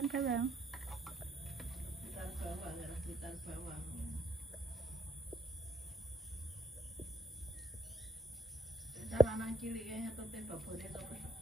sekitar bawang. Sekitar bawah, ya, sekitar bawah. Kita lanang cilik ya, nyetuti babone terus.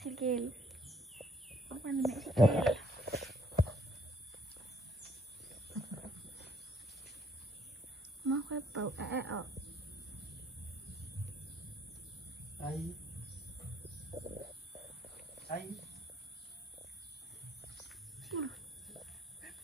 Sikil. Orang mek sikil. Mau kue bau ee oh. Ai. Ai.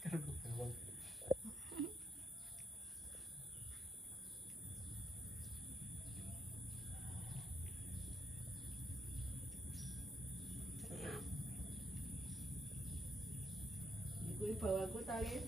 Karo bawang. Iku bawahku tali